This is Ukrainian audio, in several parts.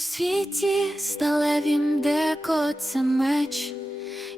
світі сталевім де коться меч,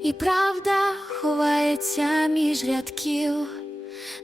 і правда ховається між рядків,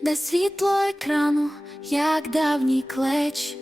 де світло екрану, як давній клеч,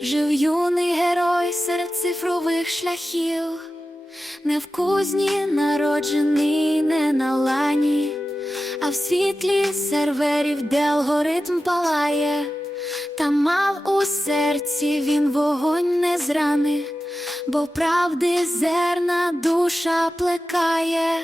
жив юний герой серед цифрових шляхів, не в кузні народжений, не на лані, а в світлі серверів, де алгоритм палає. Та мав у серці він вогонь не зрани, бо правди зерна душа плекає,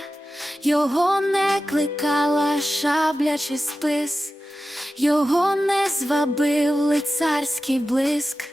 його не кликала шабля чи спис, його не звабив лицарський блиск,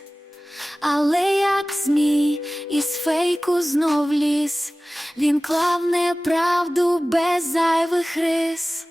але як змій із фейку знов ліз, він клав неправду без зайвих рис.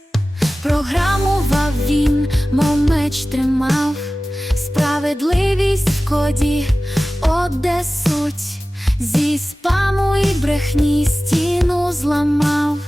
Програмував він, мов меч тримав, справедливість в коді, от де суть, зі спаму і брехні стіну зламав,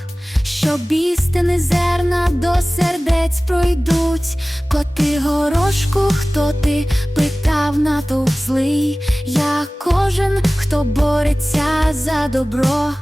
щоб істини зерна до сердець пройдуть, коти горошку, хто ти питав натовп злий, я кожен, хто бореться за добро.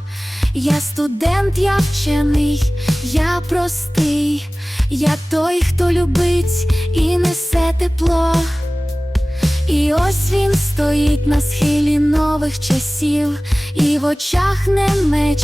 Я студент, я вчений, я простий, я той, хто любить і несе тепло. І ось він стоїть на схилі нових часів, і в очах не меч,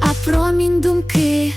а промінь думки,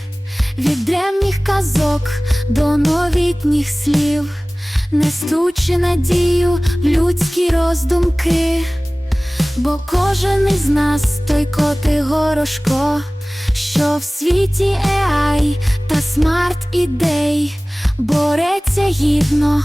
від древніх казок до новітніх слів, несучи надію в людські роздумки. Бо кожен із нас той коти горошко, що в світі AI та смарт ідей бореться гідно,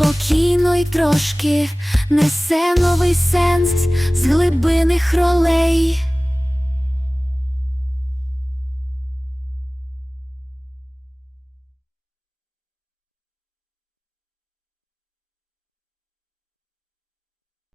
спокійно й трошки несе новий сенс з глибинних ролей.